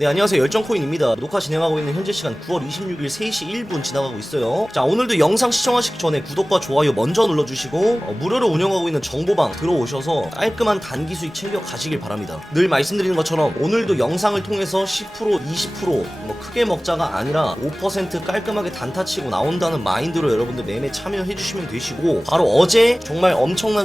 네 안녕하세요. 열정코인입니다. 녹화 진행하고 있는 현재 시간 9월 26일 3시 1분 지나가고 있어요. 자 오늘도 영상 시청하시기 전에 구독과 좋아요 먼저 눌러주시고 어, 무료로 운영하고 있는 정보방 들어오셔서 깔끔한 단기 수익 챙겨 가시길 바랍니다. 늘 말씀드리는 것처럼 오늘도 영상을 통해서 10% 20%뭐 크게 먹자가 아니라 5% 깔끔하게 단타치고 나온다는 마인드로 여러분들 매매 참여해 주시면 되시고 바로 어제 정말 엄청난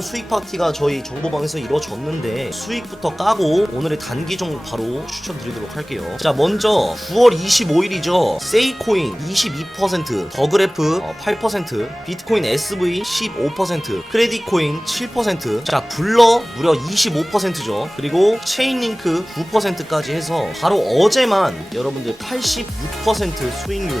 수익 파티가 저희 정보방에서 이루어졌는데 수익부터 까고 오늘의 단기 종목 바로 추천드리도록 할게요 자 먼저 9월 25일이죠. 세이코인 22% 더그래프 어, 8% 비트코인 SV 15% 크레딧코인 7%자 블러 무려 25%죠. 그리고 체인링크 9%까지 해서 바로 어제만 여러분들 86% 수익률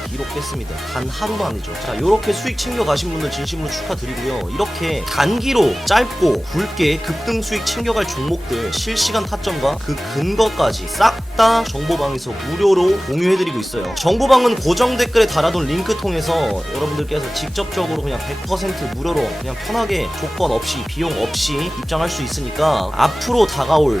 기록했습니다. 단 하루 만이죠. 자 이렇게 수익 챙겨 가신 분들 진심으로 축하드리고요. 이렇게 단기로 짧고 굵게 급등 수익 챙겨갈 종목들 실시간 타점과 그 근거까지 싹 다 정보 방에서 무료로 공유해드리고 있어요. 정보방은 고정 댓글에 달아둔 링크 통해서 여러분들께서 직접적으로 그냥 100% 무료로 그냥 편하게 조건 없이 비용 없이 입장할 수 있으니까 앞으로 다가올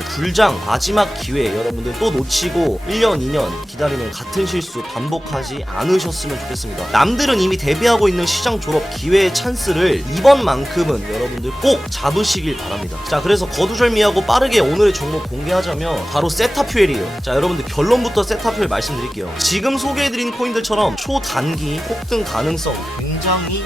불장 마지막 기회 여러분들 또 놓치고 1년 2년 기다리는 같은 실수 반복하지 않으셨으면 좋겠습니다. 남들은 이미 대비하고 있는 시장 졸업 기회의 찬스를 이번만큼은 여러분들 꼭 잡으시길 바랍니다. 자 그래서 거두절미하고 빠르게 오늘의 종목 공개하자면 바로 세타퓨엘이에요. 자 여러분들 결론부터 세타퓨엘 말씀드릴게요. 지금 소개해드린 코인들처럼 초단기 폭등 가능성 굉장히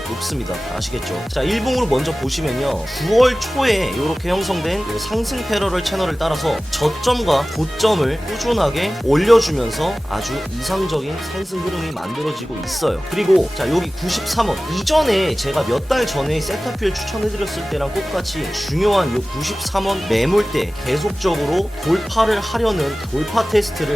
높습니다. 아시겠죠? 자 일봉으로 먼저 보시면요. 9월 초에 이렇게 형성된 요 상승 패러럴 채널을 따라서 저점과 고점을 꾸준하게 올려주면서 아주 이상적인 상승 흐름이 만들어지고 있어요. 그리고 자 여기 93원 이전에 제가 몇 달 전에 세타퓨엘 추천해드렸을 때랑 똑같이 중요한 요 93원 매물대 계속적으로 돌파를 하려는 돌파 테스트를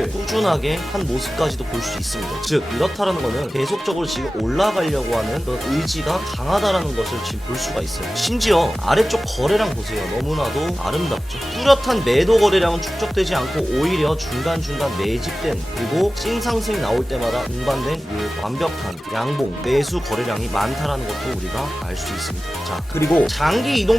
꾸준하게 한 모습까지도 볼 수 있습니다. 즉 이렇다라는 거는 계속적으로 지금 올라가려고 하는 그런 의지가 강하다라는 것을 지금 볼 수가 있어요. 심지어 아래쪽 거래량 보세요. 너무나도 아름답죠. 뚜렷한 매도 거래량은 축적되지 않고 오히려 중간중간 매집된 그리고 찐상승이 나올 때마다 운반된 이 완벽한 양봉 매수 거래량이 많다라는 것도 우리가 알 수 있습니다. 자 그리고 장기 이동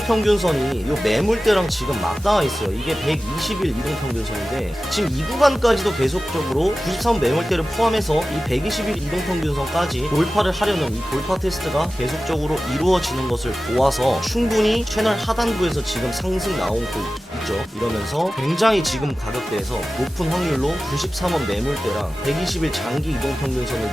평균선이 이 매물대랑 지금 맞닿아 있어요. 이게 120일 이동 평균선인데 지금 이 구간까지 도 계속적으로 93 매물대를 포함해서 이 120일 이동 평균선까지 돌파를 하려는 이 돌파 테스트가 계속적으로 이루어지는 것을 보아서 충분히 채널 하단부에서 지금 상승 나오고 있죠. 이러면서 굉장히 지금 가격대에서 높은 확률로 93원 매물대랑 120일 장기 이동 평균선을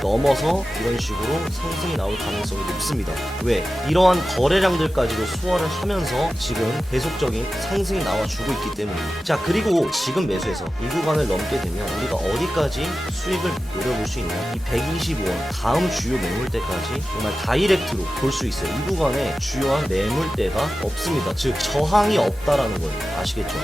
넘어서 이런 식으로 상승이 나올 가능성이 높습니다. 왜? 이러한 거래량들까지도 수월을 하면서 지금 계속적인 상승이 나와주고 있기 때문입니다. 자, 그리고 지금 매수해서 이 구간을 넘게 되면 우리가 어디까지 수익을 노려볼 수 있냐? 이 125원 다음 주요 매물대까지 정말 다이렉트로 볼 수 있어요. 이 구간에 주요한 매물대가 없습니다. 즉 저항이 없다라는 거예요. 아시겠죠?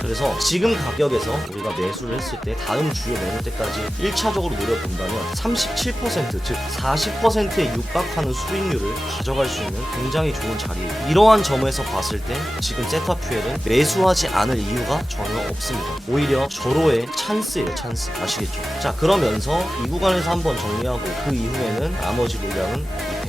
그래서 지금 가격에서 우리가 매수를 했을 때 다음 주요 매물대까지 1차적으로 노려본다면 37%, 즉 40%에 육박하는 수익률을 가져갈 수 있는 굉장히 좋은 자리예요. 이러한 점에서 봤을 때 지금 세타퓨엘은 매수하지 않을 이유가 전혀 없습니다. 오히려 절호의 찬스예요, 찬스. 아시겠죠? 자, 그러면서 이 구간에서 한번 정리하고 그 이후에는 나머지 물량은 이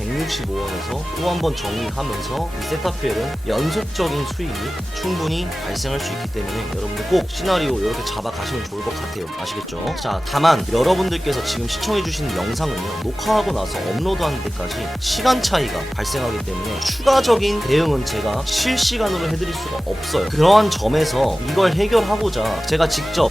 165원에서 또 한번 정리하면서 이 세타퓨엘은 연속적인 수익이 충분히 발생할 수 있기 때문에 여러분들 꼭 시나리오 이렇게 잡아가시면 좋을 것 같아요. 아시겠죠? 자, 다만 여러분들께서 지금 시청해주시는 영상은요, 녹화하고 나서 업로드하는 데까지 시간 차이가 발생하기 때문에 추가적인 대응은 제가 실시간으로 해드릴 수가 없어요. 그러한 점에서 이걸 해결하고자 제가 직접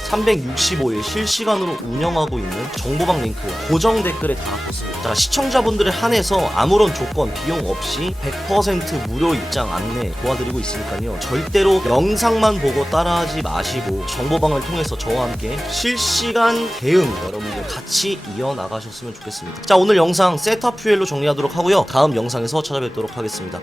365일 실시 간으로 운영하고 있는 정보방 링크 고정 댓글에 달았습니다. 자, 시청자분들에 한해서 아무런 조건, 비용 없이 100% 무료 입장 안내 도와드리고 있으니까요. 절대로 영상만 보고 따라하지 마시고 정보방을 통해서 저와 함께 실시간 대응 여러분들 같이 이어나가셨으면 좋겠습니다. 자, 오늘 영상 세타 퓨엘로 정리하도록 하고요. 다음 영상에서 찾아뵙도록 하겠습니다.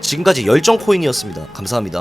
지금까지 열정코인이었습니다. 감사합니다.